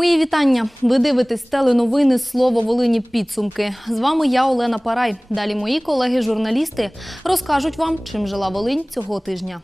Мої вітання. Ви дивитесь теленовини Слово Волині підсумки. З вами я Олена Парай. Далі мої колеги-журналісти розкажуть вам, чим жила Волинь цього тижня.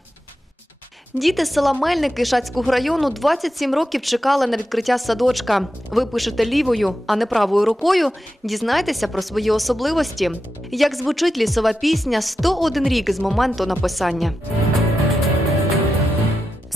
Діти з села Мельники Шацького району 27 років чекали на відкриття садочка. Ви пишете лівою, а не правою рукою. Дізнайтеся про свої особливості. Як звучить лісова пісня «101 рік з моменту написання.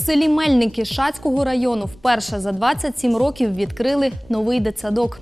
В селі Мельники Шацького району вперше за 27 років відкрили новий дитсадок.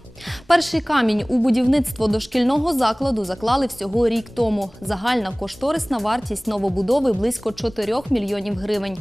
Перший камінь у будівництво дошкільного закладу заклали всього рік тому. Загальна кошторисна вартість новобудови близько 4 мільйонів гривень.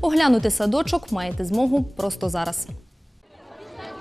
Оглянути садочок маєте змогу просто зараз.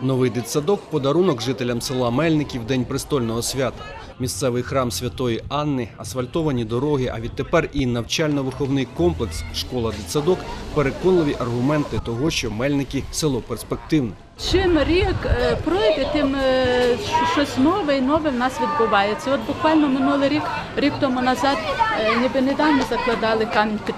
Новий дитсадок – подарунок жителям села Мельників День престольного свята. Місцевий храм Святої Анни, асфальтовані дороги, а відтепер і навчально-виховний комплекс «Школа-дитсадок» – переконливі аргументи того, що Мельники – село перспективне. Чим рік е, пройде, тим е, щось нове і нове в нас відбувається. От буквально минулий рік, рік тому назад, е, ніби недавно закладали камінь під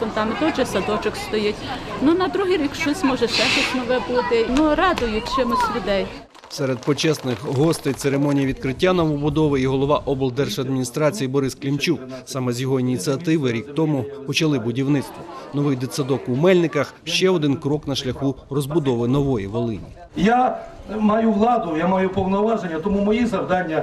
фонтами, той же садочок стоїть. Ну на другий рік щось може ще щось нове буде. Ну радують чимось людей. Серед почесних гостей церемонії відкриття новобудови і голова облдержадміністрації Борис Клімчук. Саме з його ініціативи рік тому почали будівництво. Новий дитсадок у Мельниках – ще один крок на шляху розбудови нової Волині. Я маю владу, я маю повноваження, тому мої завдання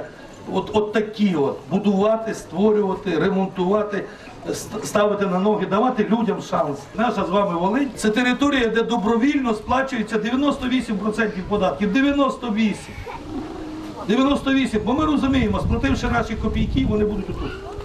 от, от такі: от будувати, створювати, ремонтувати, ставити на ноги, давати людям шанс. Наша з вами Волинь це територія, де добровільно сплачується 98% податків. 98. 98. Бо ми розуміємо, сплативши наші копійки, вони будуть тут.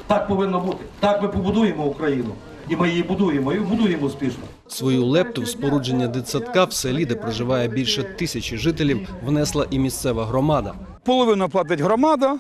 Так повинно бути. Так ми побудуємо Україну. І ми її будуємо, і будуємо успішно. Свою лепту в спорудження дитсадка в селі, де проживає більше тисячі жителів, внесла і місцева громада. Половину платить громада,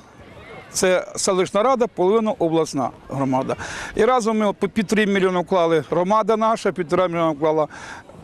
це селищна рада, половина обласна громада. І разом ми 3 мільйони вклали громада наша, півтора мільйона вклала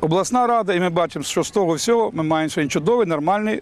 обласна рада, і ми бачимо, що з того всього ми маємо сьогодні чудовий, нормальний,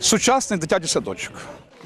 сучасний дитячий садочок.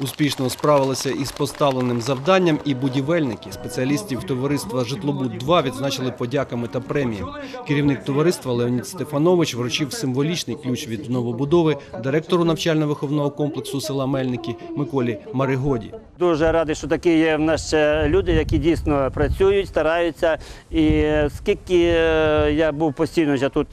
Успішно справилися із поставленим завданням і будівельники. Спеціалістів товариства «Житлобуд-2» відзначили подяками та преміями. Керівник товариства Леонід Стефанович вручив символічний ключ від новобудови директору навчально-виховного комплексу села Мельники Миколі Маригоді. Дуже радий, що такі є в нас люди, які дійсно працюють, стараються. І скільки е, я був постійно я тут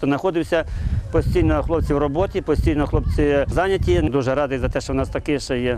знаходився, постійно хлопці в роботі, постійно хлопці зайняті. Дуже радий за те, що в нас такі ще є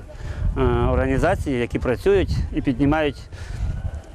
е, організації, які працюють і піднімають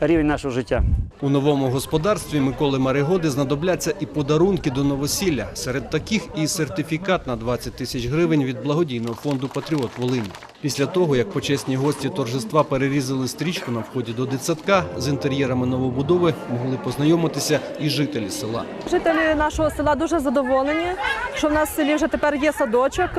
рівень нашого життя. У новому господарстві Миколи Маригоди знадобляться і подарунки до новосілля. Серед таких і сертифікат на 20 тисяч гривень від благодійного фонду Патріот Волині. Після того, як почесні гості торжества перерізали стрічку на вході до дитсадка, з інтер'єрами новобудови могли познайомитися і жителі села. Жителі нашого села дуже задоволені, що в нас в селі вже тепер є садочок,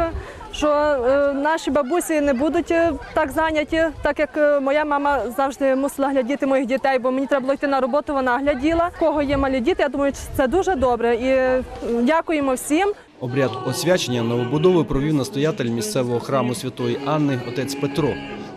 що е, наші бабусі не будуть е, так зайняті, так як е, моя мама завжди мусила глядіти моїх дітей, бо мені треба було йти на роботу, вона гляділа. Кого є малі діти, я думаю, це дуже добре. І дякуємо всім. Обряд освячення новобудови провів настоятель місцевого храму Святої Анни отець Петро.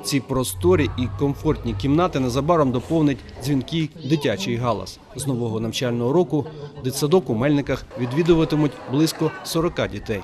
Ці просторі і комфортні кімнати незабаром доповнить дзвінкий дитячий галас. З нового навчального року дитсадок у Мельниках відвідуватимуть близько 40 дітей.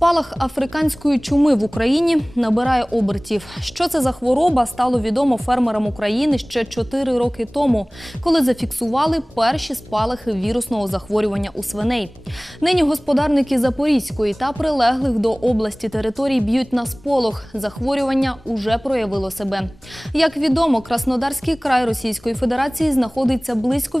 Спалах африканської чуми в Україні набирає обертів. Що це за хвороба, стало відомо фермерам України ще 4 роки тому, коли зафіксували перші спалахи вірусного захворювання у свиней. Нині господарники Запорізької та прилеглих до області територій б'ють на сполох. Захворювання уже проявило себе. Як відомо, Краснодарський край Російської Федерації знаходиться близько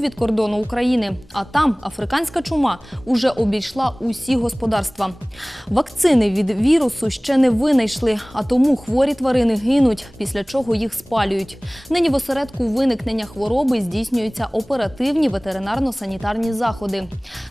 від кордону України, а там африканська чума уже обійшла усі господарства. Вакцини від вірусу ще не винайшли, а тому хворі тварини гинуть, після чого їх спалюють. Нині в осередку виникнення хвороби здійснюються оперативні ветеринарно-санітарні заходи.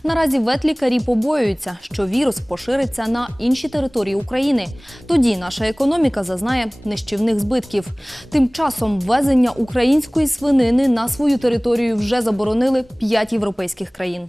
Наразі ветлікарі побоюються, що вірус пошириться на інші території України. Тоді наша економіка зазнає нищівних збитків. Тим часом ввезення української свинини на свою територію вже заборонили п'ять європейських країн.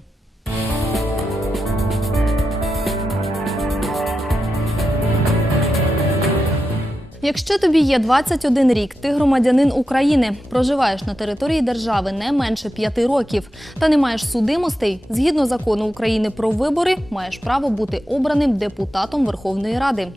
Якщо тобі є 21 рік, ти громадянин України, проживаєш на території держави не менше 5 років та не маєш судимостей, згідно закону України про вибори, маєш право бути обраним депутатом Верховної Ради.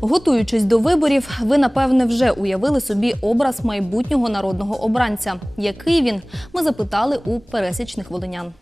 Готуючись до виборів, ви напевне вже уявили собі образ майбутнього народного обранця. Який він? Ми запитали у пересічних волинян.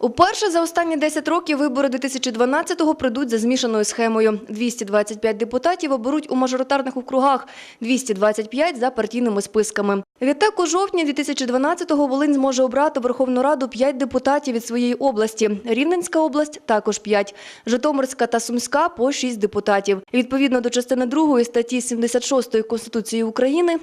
Уперше за останні 10 років вибори 2012-го прийдуть за змішаною схемою. 225 депутатів оберуть у мажоритарних округах, 225 за партійними списками. Відтак у жовтні 2012-го Волинь зможе обрати Верховну Раду 5 депутатів від своєї області. Рівненська область також 5. Житомирська та Сумська по 6 депутатів. Відповідно до частини 2 статті 76 Конституції України,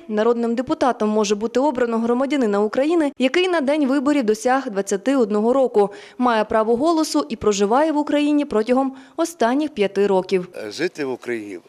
народним депутатом може бути обрано громадянина України, який на день виборів досяг 21 року, має право голосу і проживає в Україні протягом останніх п'яти років. жити в Україні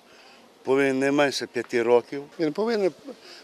повинен не менше п'яти років. Він повинен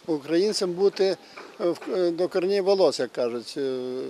українцям бути е, е, до корнів волос, як кажуть. Е,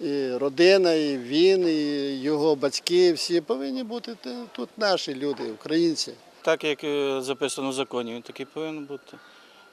І родина, і він, і його батьки, всі повинні бути тут наші люди, українці. Так як записано в законі, він такий повинен бути.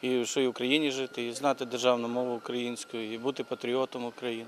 І що і в Україні жити, і знати державну мову українську, і бути патріотом України.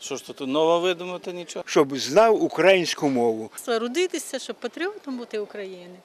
Що ж тут нового видумати нічого? щоб знав українську мову. Родитися, щоб патріотом бути України.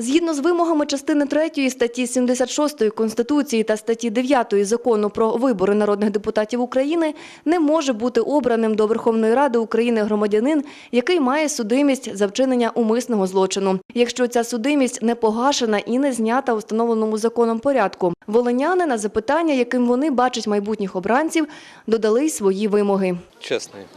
Згідно з вимогами частини 3 статті 76 Конституції та статті 9 Закону про вибори народних депутатів України не може бути обраним до Верховної Ради України громадянин, який має судимість за вчинення умисного злочину, якщо ця судимість не погашена і не знята у встановленому законом порядку. Волиняни на запитання, яким вони бачать майбутніх обранців, додали й свої вимоги. Чесний.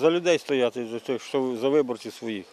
За людей стояти, за тих, що за виборців своїх,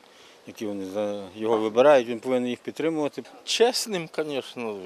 які вони за його вибирають, він повинен їх підтримувати. Чесним, звісно,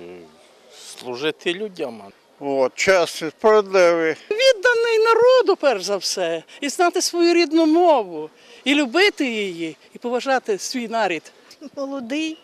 служити людям. От, чесний, справедливий. Відданий народу, перш за все, і знати свою рідну мову, і любити її, і поважати свій нарід. Молодий,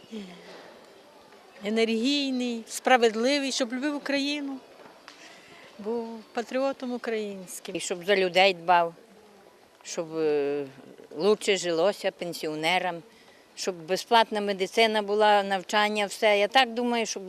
енергійний, справедливий, щоб любив Україну, був патріотом українським. І щоб за людей дбав, щоб е, лучше жилося пенсіонерам, щоб безплатна медицина була, навчання, все. Я так думаю, щоб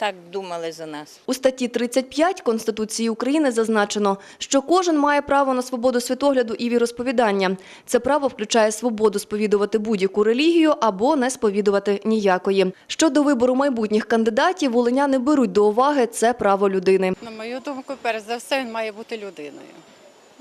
так думали за нас. У статті 35 Конституції України зазначено, що кожен має право на свободу світогляду і віросповідання. Це право включає свободу сповідувати будь-яку релігію або не сповідувати ніякої. Щодо вибору майбутніх кандидатів, волиняни беруть до уваги це право людини. На мою думку, перш за все, він має бути людиною.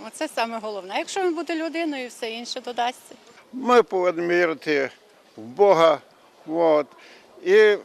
Оце саме головне. Якщо він буде людиною, все інше додасться. Ми повинні вірити в Бога. От, і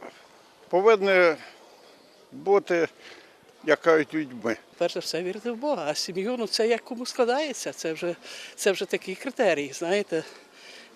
повинні бути, як кажуть, людьми. Перш за все вірити в Бога, а сім'ю ну, це як кому складається. Це вже, це вже такий критерій, знаєте,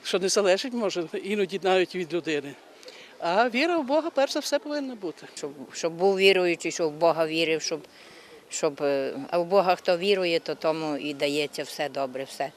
що не залежить, може, іноді навіть від людини. А віра в Бога перш за все повинна бути. Щоб, щоб був віруючий, щоб в Бога вірив, щоб, щоб е, а в Бога хто вірує, то тому і дається все добре, все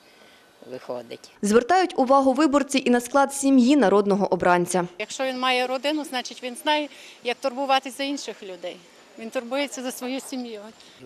виходить. Звертають увагу виборці і на склад сім'ї народного обранця. Якщо він має родину, значить він знає, як турбуватися за інших людей. Він турбується за свою сім'ю.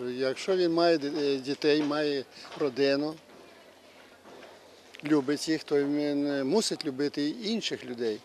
Якщо він має е, дітей, має родину, любить їх, то він мусить любити інших людей.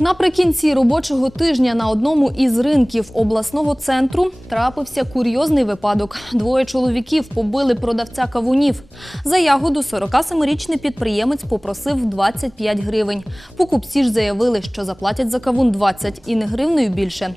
Наприкінці робочого тижня на одному із ринків обласного центру трапився курйозний випадок. Двоє чоловіків побили продавця кавунів. За ягоду 47-річний підприємець попросив 25 гривень. Покупці ж заявили, що заплатять за кавун 20 і не гривнею більше.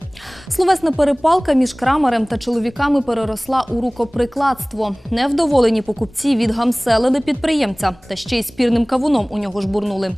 Словесна перепалка між крамарем та чоловіками переросла у рукоприкладство. Невдоволені покупці відгамселили підприємця та ще й спірним кавуном у нього жбурнули.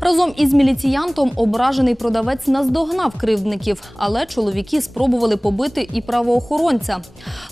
Разом із міліціянтом ображений продавець наздогнав кривдників, але чоловіки спробували побити і правоохоронця.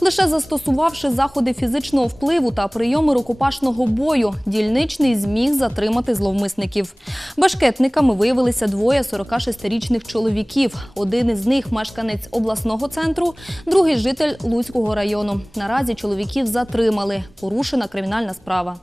Лише застосувавши заходи фізичного впливу та прийоми рукопашного бою, дільничний зміг затримати зловмисників. Башкетниками виявилися двоє 46-річних чоловіків. Один із них мешканець обласного центру, другий житель Луцького району. Наразі чоловіків затримали. Порушена кримінальна справа.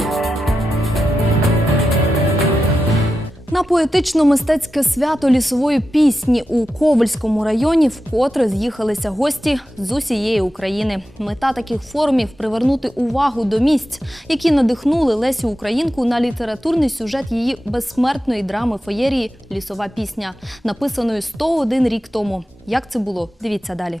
На поетично-мистецьке свято лісової пісні у Ковальському районі вкотре з'їхалися гості з усієї України. Мета таких форумів привернути увагу до місць, які надихнули Лесю Українку на літературний сюжет її безсмертної драми феєрії Лісова пісня, написаної 101 рік тому. Як це було? Дивіться далі.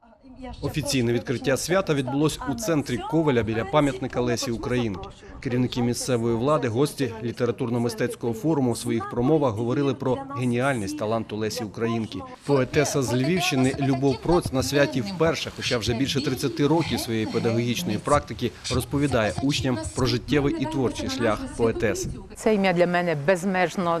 Офіційне відкриття свята відбулось у центрі Коваля біля пам'ятника Лесі Українки. Керівники місцевої влади, гості літературно-мистецького форуму у своїх промовах говорили про геніальність таланту Лесі Українки. Поетеса з Львівщини Любов Проць на святі вперше, хоча вже більше 30 років своєї педагогічної практики, розповідає учням про життєвий і творчий шлях поетеси. Це ім'я для мене безмежно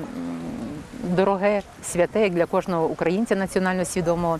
дороге, святе, як для кожного українця національно свідомого.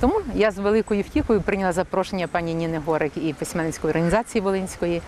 Тому я з великою втіхою прийняла запрошення пані Ніни Горик і письменницької організації Волинської.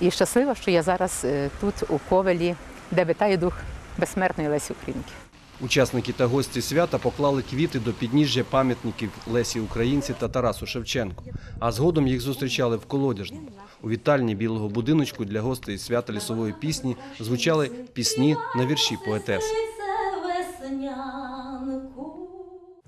І щаслива, що я зараз е, тут, у Ковелі, де витає дух безсмертної Лесі Українки. Учасники та гості свята поклали квіти до підніжжя пам'ятників Лесі Українці та Тарасу Шевченку. А згодом їх зустрічали в колодяжному. У вітальні білого будиночку для гостей свята лісової пісні звучали пісні на вірші поетеси.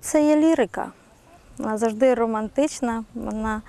Це є лірика. Вона завжди романтична, вона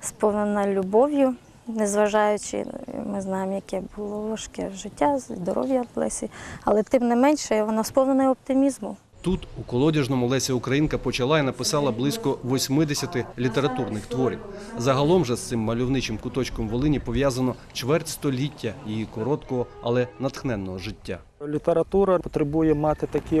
сповнена любов'ю, незважаючи, ми знаємо, яке було важке життя, здоров'я Лесі, але тим не менше вона сповнена оптимізму. Тут, у колодяжному, Леся Українка почала і написала близько 80 літературних творів. Загалом же з цим мальовничим куточком Волині пов'язано чверть століття її короткого, але натхненного життя. Література потребує мати такі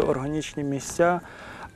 органічні місця,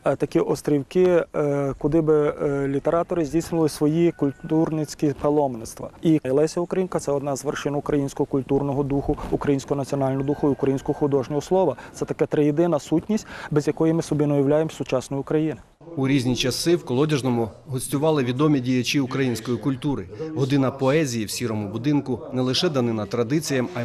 такі острівки, е, куди би е, літератори здійснили свої культурницькі паломництва. І Леся Українка це одна з вершин українського культурного духу, українського національного духу і українського художнього слова. Це така триєдина сутність, без якої ми собі не уявляємо сучасної України. У різні часи в колодяжному гостювали відомі діячі української культури. Година поезії в сірому будинку не лише данина традиціям, а й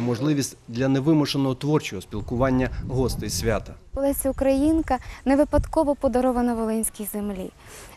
можливість для невимушеного творчого спілкування гостей свята. Леся Українка не випадково подарована Волинській землі.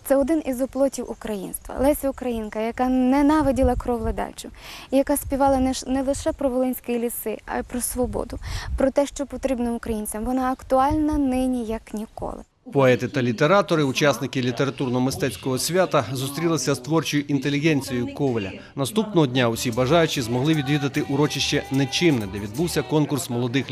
Це один із оплотів українства. Леся Українка, яка ненавиділа кровледачу, і яка співала не лише про волинські ліси, а й про свободу, про те, що потрібно українцям. Вона актуальна нині як ніколи. Поети та літератори, учасники літературно-мистецького свята, зустрілися з творчою інтелігенцією Коваля. Наступного дня усі бажаючі змогли відвідати урочище Нечимне, де відбувся конкурс молодих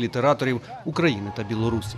літераторів України та Білорусі.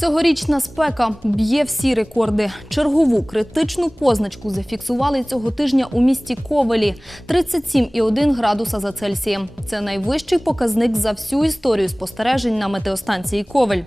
Цьогорічна спека б'є всі рекорди. Чергову критичну позначку зафіксували цього тижня у місті Ковелі – 37,1 градуса за Цельсієм. Це найвищий показник за всю історію спостережень на метеостанції Ковель.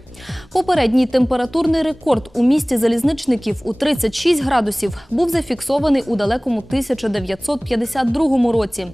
Попередній температурний рекорд у місті залізничників у 36 градусів був зафіксований у далекому 1952 році.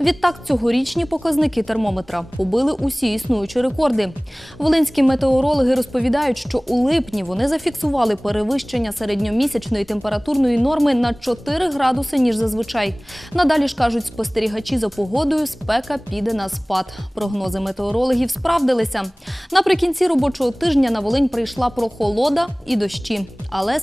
Відтак цьогорічні показники термометра побили усі існуючі рекорди. Волинські метеорологи розповідають, що у липні вони зафіксували перевищення середньомісячної температурної норми на 4 градуси, ніж зазвичай. Надалі ж кажуть спостерігачі за погодою, спека піде на спад. Прогнози метеорологів справдилися. Наприкінці робочого тижня на Волинь прийшла прохолода і дощі. Але з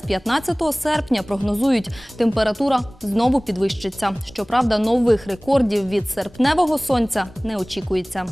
15 серпня прогнозують, температура знову підвищиться. Щоправда, нових рекордів від серпневого сонця не очікується.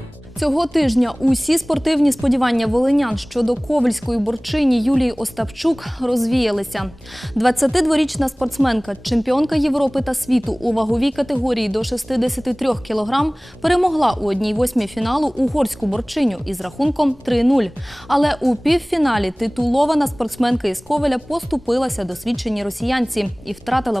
Цього тижня усі спортивні сподівання волинян щодо ковальської борчині Юлії Остапчук розвіялися. 22-річна спортсменка, чемпіонка Європи та світу у ваговій категорії до 63 кілограм, перемогла у одній восьмій фіналу угорську борчиню із рахунком 3-0. Але у півфіналі титулована спортсменка із Ковеля поступилася досвідченій росіянці і втратила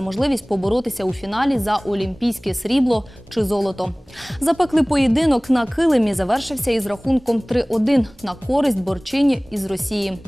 можливість поборотися у фіналі за олімпійське срібло чи золото. Запекли поєдинок на килимі завершився із рахунком 3-1 на користь борчині із Росії.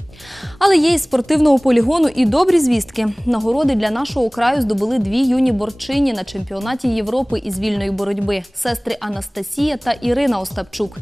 Але є із спортивного полігону і добрі звістки. Нагороди для нашого краю здобули дві юні борчині на чемпіонаті Європи із вільної боротьби сестри Анастасія та Ірина Остапчук.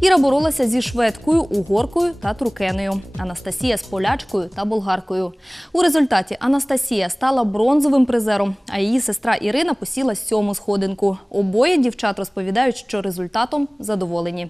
Іра боролася зі шведкою, угоркою та трукеною. Анастасія з полячкою та болгаркою. У результаті Анастасія стала бронзовим призером, а її сестра Ірина посіла сьому сходинку. Обоє дівчат розповідають, що результатом задоволені.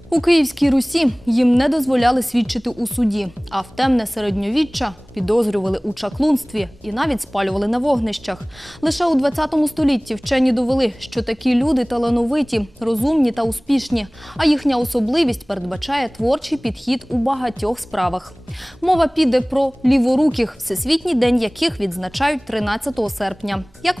У Київській Русі їм не дозволяли свідчити у суді, а в темне середньовіччя підозрювали у чаклунстві і навіть спалювали на вогнищах. Лише у 20 столітті вчені довели, що такі люди талановиті, розумні та успішні, а їхня особливість передбачає творчий підхід у багатьох справах. Мова піде про ліворуких, всесвітній день яких відзначають 13 серпня. Як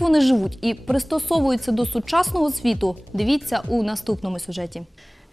вони живуть і пристосовуються до сучасного світу, дивіться у наступному сюжеті.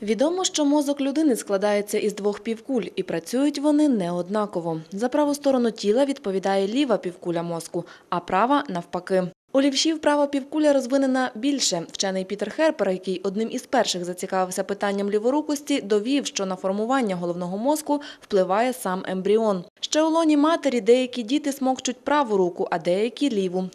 Відомо, що мозок людини складається із двох півкуль, і працюють вони не однаково. За праву сторону тіла відповідає ліва півкуля мозку, а права навпаки. У лівшів права півкуля розвинена більше. Вчений Пітер Херпер, який одним із перших зацікавився питанням ліворукості, довів, що на формування головного мозку впливає сам ембріон. Ще у лоні матері деякі діти смокчуть праву руку, а деякі ліву,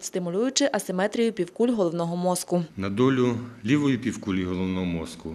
стимулюючи асиметрію півкуль головного мозку. На долю лівої півкулі головного мозку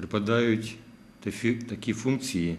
припадають такі функції,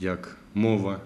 як мова,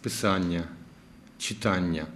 писання, читання,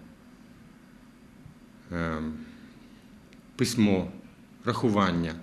ем, письмо, рахування,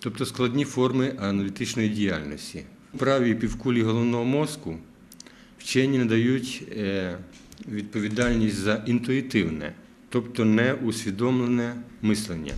тобто складні форми аналітичної діяльності. Правій півкулі головного мозку вчені надають е, відповідальність за інтуїтивне, тобто неусвідомлене мислення,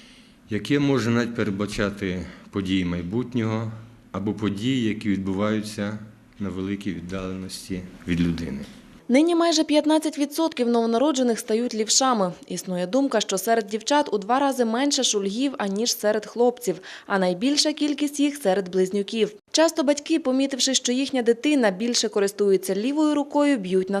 яке може навіть передбачати події майбутнього або події, які відбуваються на великій віддаленості від людини. Нині майже 15% новонароджених стають лівшами. Існує думка, що серед дівчат у два рази менше шульгів, аніж серед хлопців, а найбільша кількість їх серед близнюків. Часто батьки, помітивши, що їхня дитина більше користується лівою рукою, б'ють на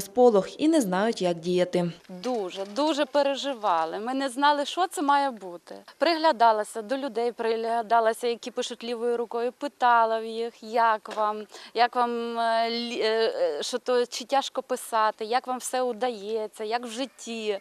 сполох і не знають, як діяти. Дуже, дуже переживали. Ми не знали, що це має бути. Приглядалася до людей, приглядалася, які пишуть лівою рукою, питала в їх, як вам, як вам е, е, е, що то чи тяжко писати, як вам все удається, як в житті.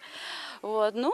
От. Ну,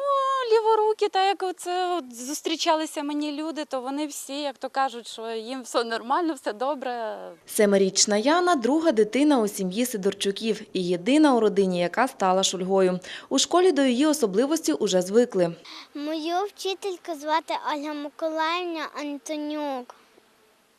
ліворуки, так як це от зустрічалися мені люди, то вони всі, як то кажуть, що їм все нормально, все добре. Семирічна Яна – друга дитина у сім'ї Сидорчуків і єдина у родині, яка стала шульгою. У школі до її особливості уже звикли. Мою вчительку звати Ольга Миколаївна Антонюк.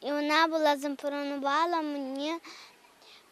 І вона була запропонувала мені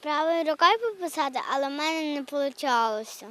правою рукою пописати, але в мене не вийшло.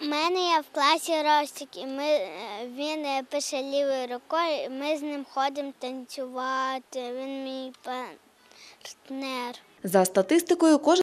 У мене є в класі Ростик, і ми, е, він е, пише лівою рукою, і ми з ним ходимо танцювати. Він мій партнер. За статистикою, кожен